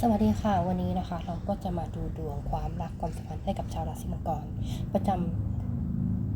สวัสดีค่ะ วันนี้นะคะ เราก็จะมาดูดวงความรักความสัมพันธ์ให้กับชาวราศีมังกร ประจ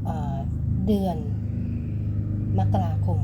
ำเดือนมกราคม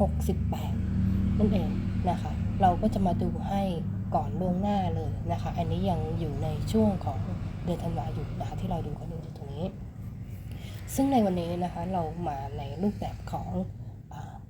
2568 นั่นเองนะคะ เราก็จะมาดูให้ก่อนล่วงหน้าเลยนะคะ อันนี้ยังอยู่ในช่วงของเดือนธันวาอยู่นะคะที่เราดูกันอยู่ตรงนี้ ซึ่งในวันนี้นะคะเรามาในรูปแบบของ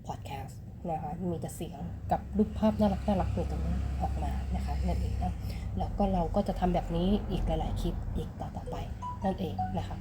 พอดแคสต์ นะคะมีแต่เสียงกับรูปภาพน่ารักน่ารักในตรงนี้ออกมานะคะนั่นเองนะแล้วก็เราก็จะทำแบบนี้อีกหลาย ๆ คลิปอีกต่อๆไปนั่นเองนะคะ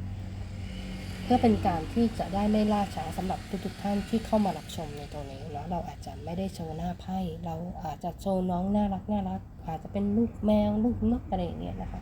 เพื่อเป็นการที่จะได้ไม่ล่าช้าสำหรับทุกๆท่านที่เข้ามารับชมในตรงนี้เนาะเราอาจจะไม่ได้โชว์หน้าไพ่เราอาจจะโชว์น้องน่ารักน่ารัก อาจจะเป็นลูกแมวลูกนกอะไรอย่างเงี้ยนะคะ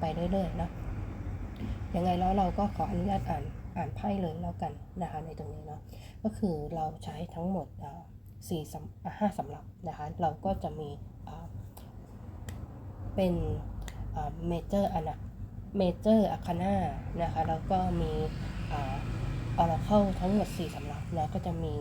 ไปเรื่อยๆนะยังไงแล้วเราก็ขออนุญาตอ่านอ่านไพ่เลยแล้วกันนะคะในตรงนี้เนาะก็คือเราใช้ทั้งหมด สี่สำห้าสำหรับนะคะเราก็จะมีเป็นเมเจอร์อันเมเจอร์อะคาน่านะคะแล้วก็มีออร์เคิลทั้งหมด 4สำรับนะก็จะมี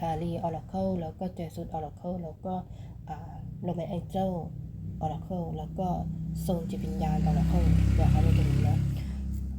กาลีออร์เคิลแล้วก็เจสุดออร์เคิลแล้วก็โรแมนแองเจิลออร์เคิลแล้วก็โซนจิตวิญญาณออร์เคิลนะคะในตรงนี้นะ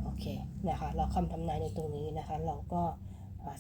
โอเคนะคะเราคำทำนายในตรงนี้นะคะ เราก็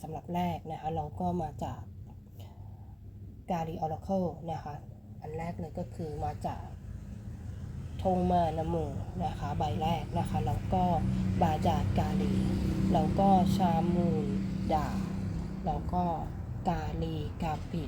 สำหรับแรกนะคะ เราก็มาจาก กาลีออร์เคิลนะคะอันแรกเลยก็คือมาจากโทมานโมนะคะใบแรกนะคะแล้วก็บาจาดกาลีแล้วก็ชามูนดาแล้วก็กาลีกาปิ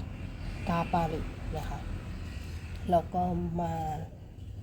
กาปาลินะคะแล้วก็มา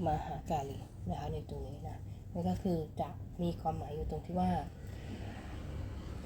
มาหากาลีนะคะในตรงนี้นะนั่นก็คือจะมีความหมายอยู่ตรงที่ว่า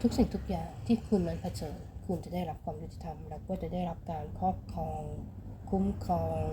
ทุกสิ่งทุกอย่างที่คุณนั้นเผชิญ คุณจะได้รับความยุติธรรม แล้วก็จะได้รับการครอบครอง คุ้มครอง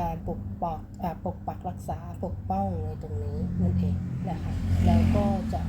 การปกปักปกปักรักษาปกป้องในตรงนี้นั่นเองนะคะแล้วก็จะ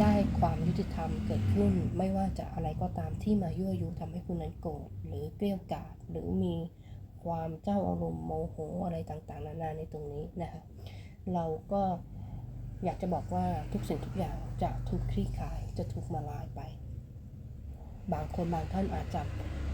ได้ความยุติธรรมเกิดขึ้น ไม่ว่าจะอะไรก็ตามที่มายั่วยุทำให้คุณนั้นโกรธหรือเกลี้ยกล่อมหรือมีความเจ้าอารมณ์โมโหอะไรต่างๆ นานาในตรงนี้นะคะเราก็อยากจะบอกว่าทุกสิ่งทุกอย่างจะถูกคลี่คลายจะถูกมาลายไป บางคนบางท่านอาจจะ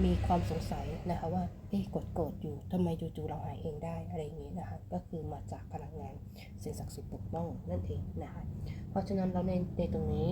มีความสงสัยนะคะว่าเอ๊ะกดโกรธอยู่ทำไมจู่ๆเราหายเองได้อะไรอย่างนี้นะคะก็คือมาจากพลังงานสิ่งศักดิ์สิทธิ์ปกป้องนั่นเองนะคะเพราะฉะนั้นเราในในตรงนี้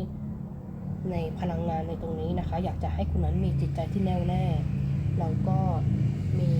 ในพลังงานในตรงนี้นะคะ อยากจะให้คุณนั้นมีจิตใจที่แน่วแน่เราก็มี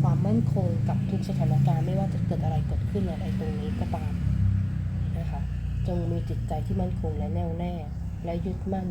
ความมั่นคงกับทุกสถานการณ์ไม่ว่าจะเกิดอะไรเกิดขึ้นอะไรตรงนี้ก็ตามนะคะจงมีจิตใจที่มั่นคงและแน่วแน่ และยึดมั่น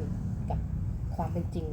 ความเป็นจริง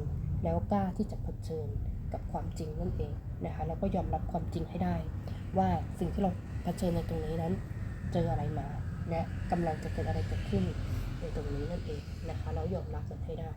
แล้วกล้าที่จะเผชิญกับความจริงนั่นเองนะคะแล้วก็ยอมรับความจริงให้ได้ ว่าสิ่งที่เราเผชิญในตรงนี้นั้น เจออะไรมาและกำลังจะเกิดอะไรเกิดขึ้นในตรงนี้นั่นเองนะคะแล้วยอมรับมันให้ได้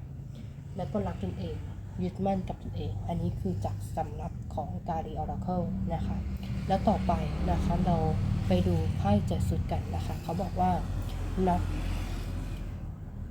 แล้วก็รักตนเองยึดมั่นกับตนเอง อันนี้คือจากสำรับของกาลีออราเคิลนะคะ แล้วต่อไปนะคะเราไปดูไพ่เจ็ดสุดกันนะคะ เขาบอกว่า knock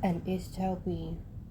and it shall be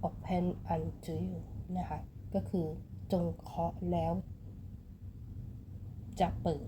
open unto you นะคะ ก็คือจงเคาะแล้ว จะเปิด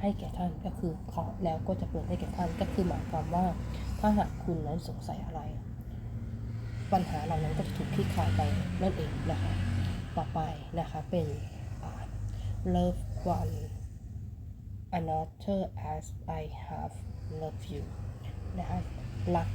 ให้แก่ท่านก็คือเคาะแล้วก็จะเปิดให้แก่ท่านก็คือหมายความว่าถ้าหากคุณนั้นสงสัยอะไร ปัญหาเหล่านั้นก็จะถูกคลี่คลายไปนั่นเองนะคะ ต่อไปนะคะเป็น love one another as I have loved you นะคะรัก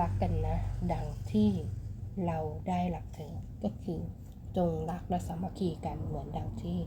รักกันนะ ดังที่ เราได้หลักเธอก็คือจงรักและสามัคคีกันเหมือนดังที่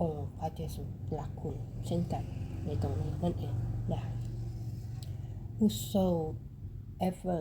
องค์พระเยซูรักคุณ เช่นกันในตรงนี้นั่นเองนะ Whosoever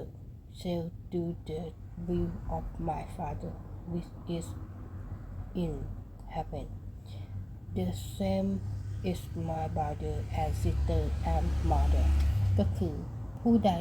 shall do the will of my Father which is in heaven the same is my brother and sister and mother ก็คือผู้ใด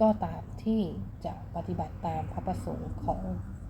ก็ตามที่จะปฏิบัติตามพระประสงค์ของ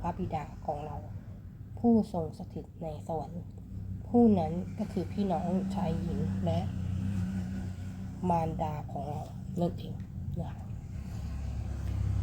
พระบิดาของเรา ผู้ทรงสถิตในสวรรค์ผู้นั้นก็คือพี่น้องชายหญิงและมารดาของเรานั่นเองนะคะ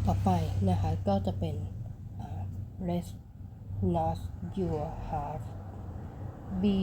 ต่อไปนะคะก็จะเป็น rest not your heart be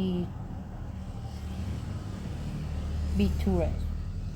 be to rest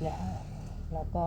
นะคะแล้วก็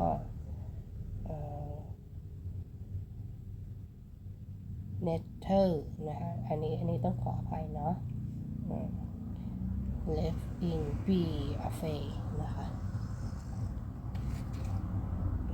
เนเธอร์นะคะอันนี้อันนี้ต้องขออภัยเนาะ left in be afraid นะคะ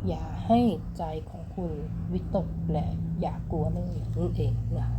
อย่าให้ใจของคุณวิตกและอย่ากลัวเลยนั่นเองนะคะ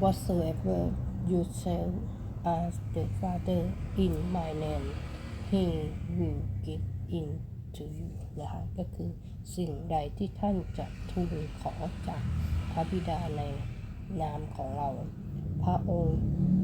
whatsoever you shall ask the Father in my name he will give in to you นะคะก็คือสิ่งใดที่ท่านจะทูลขอจากพระบิดาในนามของเรา พระองค์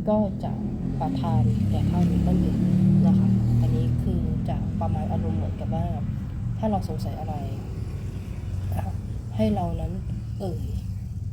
ก็จะประทานแก่ท่านนั่นเองนะคะ อันนี้คือจะประมาณอารมณ์เหมือนกับว่า ถ้าเราสงสัยอะไรนะคะให้เรานั้นเอ่ย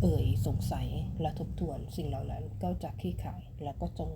เอ่ยสงสัยและทบทวนสิ่งเหล่านั้นก็จะคลี่คลายแล้วก็จง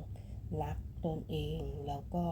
รักตนเองแล้วก็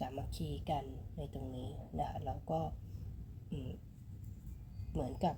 สามัคคีกันในตรงนี้นะคะแล้วก็เหมือนกับ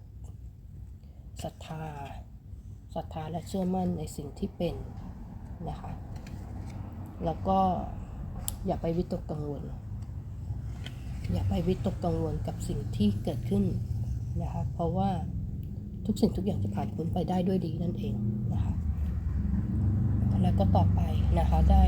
ศรัทธาศรัทธาและเชื่อมั่นในสิ่งที่เป็นนะคะ แล้วก็อย่าไปวิตกกังวล อย่าไปวิตกกังวลกับสิ่งที่เกิดขึ้นนะคะ เพราะว่าทุกสิ่งทุกอย่างจะผ่านพ้นไปได้ด้วยดีนั่นเองนะคะ แล้วก็ต่อไปนะคะได้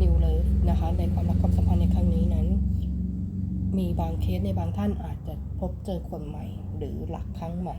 นิวเลยนะคะ ในความรักความสัมพันธ์ในครั้งนี้นั้น มีบางเคสในบางท่านอาจจะพบเจอคนใหม่ หรือหลักครั้งใหม่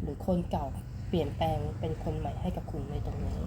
หรือคนเก่าเปลี่ยนแปลงเป็นคนใหม่ให้กับคุณในตรงนี้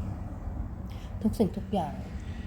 ทุกสิ่งทุกอย่าง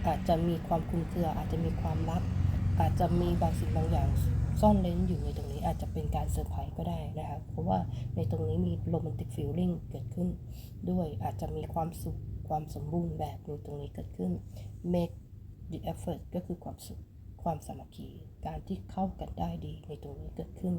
อาจจะมีความคลุมเครืออาจจะมีความลับ อาจจะมีบางสิ่งบางอย่างซ่อนเร้นอยู่ในตรง นี้อาจจะเป็นการเซอร์ไพรส์ก็ได้นะคะ เพราะว่าในตรงนี้มีโรแมนติกฟีลลิ่งเกิดขึ้น ด้วยอาจจะมีความสุขความสมบูรณ์แบบในตรงนี้เกิดขึ้น make the effort ก็คือความสุขความสามัคคีการที่เข้ากันได้ดีในตรงนี้เกิดขึ้น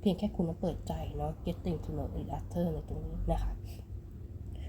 เพียงแค่คุณมาเปิดใจเนาะ getting to know each other ในตรงนี้นะคะ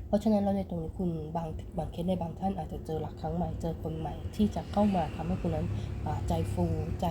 เพราะฉะนั้นแล้วในตรงนี้คุณบางบางเคสในบางท่านอาจจะเจอหลักครั้งใหม่เจอคนใหม่ที่จะเข้ามาทำให้คุณนั้นใจฟูใจ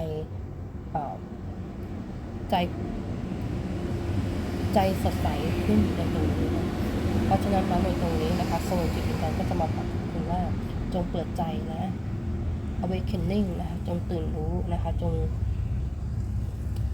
อ่า ใจ ใจสดใสขึ้นในตรงนี้นะเพราะฉะนั้นแล้วในตรงนี้นะคะโซลจิตวิญญาณก็จะมาบอกคุณว่าจงเปิดใจนะ awakening นะคะจงตื่นรู้นะคะ จง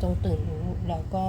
จงตื่นรู้แล้วก็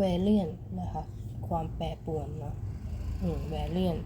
variant นะคะ ความแปรปรวนเนาะอืม variant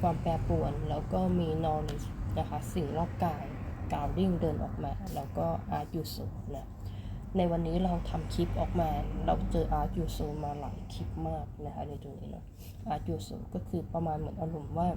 ความแปรปรวนแล้วก็มี knowledge นะคะ สิ่งรอบกาย กาวดิ้งเดินออกมา แล้วก็ art u s นะในวันนี้เราทำคลิปออกมา เราเจอ art u s มาหลายคลิปมากนะคะในตรงนี้เนาะ art u s ก็คือประมาณเหมือนอารมณ์ว่า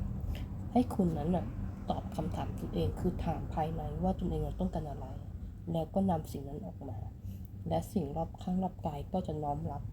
ให้คุณนั้นน่ะตอบคำถามตัวเองคือถามภายในว่าตนเองต้องการอะไร แล้วก็นำสิ่งนั้นออกมา และสิ่งรอบข้างรอบกายก็จะน้อมรับ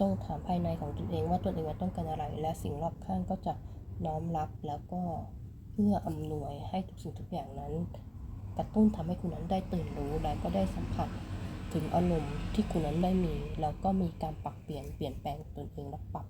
จงถามภายในของตนเองว่าตนเองต้องการอะไร และสิ่งรอบข้างก็จะน้อมรับแล้วก็ เพื่ออำนวยให้ทุกสิ่งทุกอย่างนั้น กระตุ้นทำให้คุณนั้นได้ตื่นรู้และก็ได้สัมผัสถึงอารมณ์ที่คุณนั้นได้มีแล้วก็มีการปรับเปลี่ยนเปลี่ยนแปลงตนเองและปรับ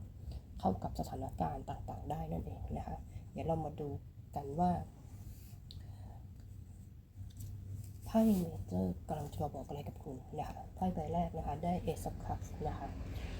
เข้ากับสถานการณ์ต่างๆ ได้นั่นเองนะคะเดี๋ยวเรามาดูกันว่าไพ่เมเจอร์กำลังจะมาบอกอะไรกับคุณนะคะไพ่ใบแรกนะคะได้ Ace of Cups นะคะ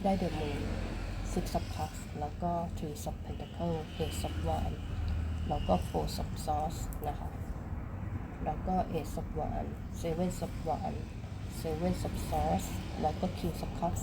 ได้ The Moon Six of Cups แล้วก็ Three of Pentacles Ace of Wands แล้วก็ Four of Swords นะคะ แล้วก็ Ace of Wands Seven of Wands Seven of Swords แล้วก็ King of Cups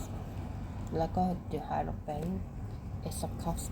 แล้วก็ The Hierophant Ace of Cups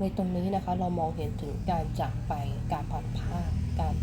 ในตรงนี้นะคะเรามองเห็นถึงการจากไปการผ่านพลาดการ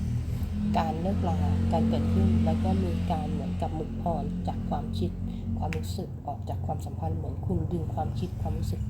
การเลิกลาการเกิดขึ้น แล้วก็มีการเหมือนกับมุกอ่อนจากความคิด ความรู้สึกออกจากความสัมพันธ์เหมือนคุณดึงความคิดความรู้สึก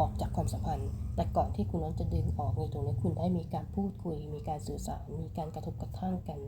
ออกจากความสัมพันธ์ แต่ก่อนที่คุณนั้นจะดึงออกในตรงนี้คุณได้มีการพูดคุย มีการสื่อสาร มีการกระทบกระทั่งกัน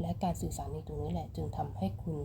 และการสื่อสารในตรงนี้แหละ จึงทำให้คุณ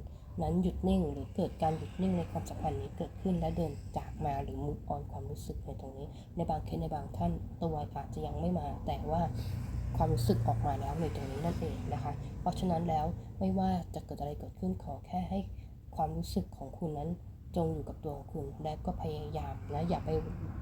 นั้นหยุดนิ่ง หรือเกิดการหยุดนิ่งในความสัมพันธ์นี้เกิดขึ้นและเดินจากมาหรือมุกออนความรู้สึกในตรงนี้ ในบางเคสในบางท่านตัวอาจจะยังไม่มา แต่ว่าความรู้สึกออกมาแล้วในตรงนี้นั่นเองนะคะ เพราะฉะนั้นแล้วไม่ว่าจะเกิดอะไรเกิดขึ้นขอแค่ให้ความรู้สึกของคุณนั้น จงอยู่กับตัวของคุณ และก็พยายามนะอย่าไป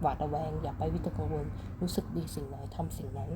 หวาดระแวง อย่าไปวิตกกังวล รู้สึกดีสิ่งไหนทำสิ่งนั้น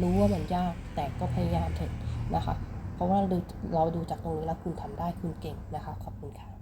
รู้ว่ามันยากแต่ก็พยายามเถอะนะคะ เพราะว่าเราเราดูจากตรงนี้แล้วคุณทำได้คุณเก่งนะคะ ขอบคุณค่ะ